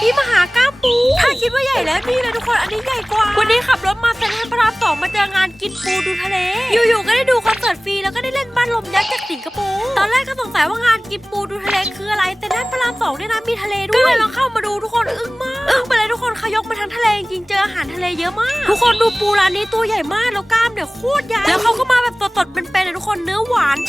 พี่มาหาก้ามปู ถ้าคิดว่าใหญ่แล้วนี่เลยทุกคน อันนี้ใหญ่กว่า วันนี้ขับรถมาเซ็นทรัลพระรามสองมาเจองานกินปูดูทะเล อยู่ๆ ก็ได้ดูคอนเสิร์ตฟรีแล้วก็ได้เล่นบ้านลมยักษ์จากสิงคโปร์ ตอนแรกก็สงสัยว่างานกินปูดูทะเลคืออะไรเซ็นทรัลพระรามสองเนี่ยนะมีทะเลด้วย ก็เลยลองเข้ามาดูทุกคนอึ้งมาก อึ้งไปเลยทุกคนเขายกมาทั้งทะเลจริงๆเจออาหารทะเลเยอะมาก ทุกคนดูปูร้านนี้ตัวใหญ่มากแล้วกล้ามเนี่ยโคตรใหญ่ แล้วเขาก็มาแบบสดๆเป็นๆเลยทุก คนเนื้อหวาน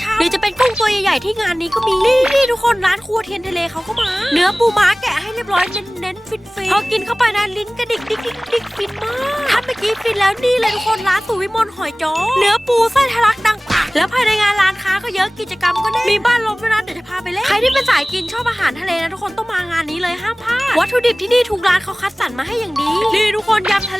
ฉ่ำหรือจะเป็นกุ้งตัวใหญ่ๆที่งานนี้ก็มีนี่นี่ทุกคนร้านครัวเทียนทะเลเขาก็มา เนื้อปูม้าแกะให้เรียบร้อยเน้นๆฟินๆพอกินเข้าไปนะลิ้นกระดิกดิกดิกดิกฟินมากถ้าเมื่อกี้ฟินแล้วนี่เลยทุกคนร้านสุวิมลหอยจ้อเนื้อปูไส้ทะลักดังปากแล้วภายในงานร้านค้าก็เยอะกิจกรรมก็แน่นมีบ้านลมด้วยนะเดี๋ยวจะพาไปเล่นใครที่เป็นสายกินชอบอาหารทะเลนะทุกคนต้องมางานนี้เลยห้ามพลาดวัตถุดิบที่นี่ทุกร้านเขาคัดสรรมาให้อย่างดีนี่ทุกคนยำทะ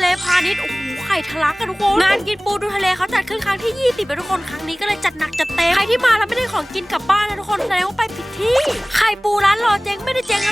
เลพาณิชย์โอ้โหไข่ทะลักกันทุกคนงานกินปูดูทะเลเขาจัด ขึ้นครั้งที่ 20ไปทุกคนครั้งนี้ก็เลยจัดหนักจัดเต็มใครที่มาแล้วไม่ได้ของกินกลับบ้านนะทุกคนแสดงว่าไปผิดที่ไข่ปูร้านรอเจ๊งไม่ได้เจ๊งนะทุกคนไปซื้อะ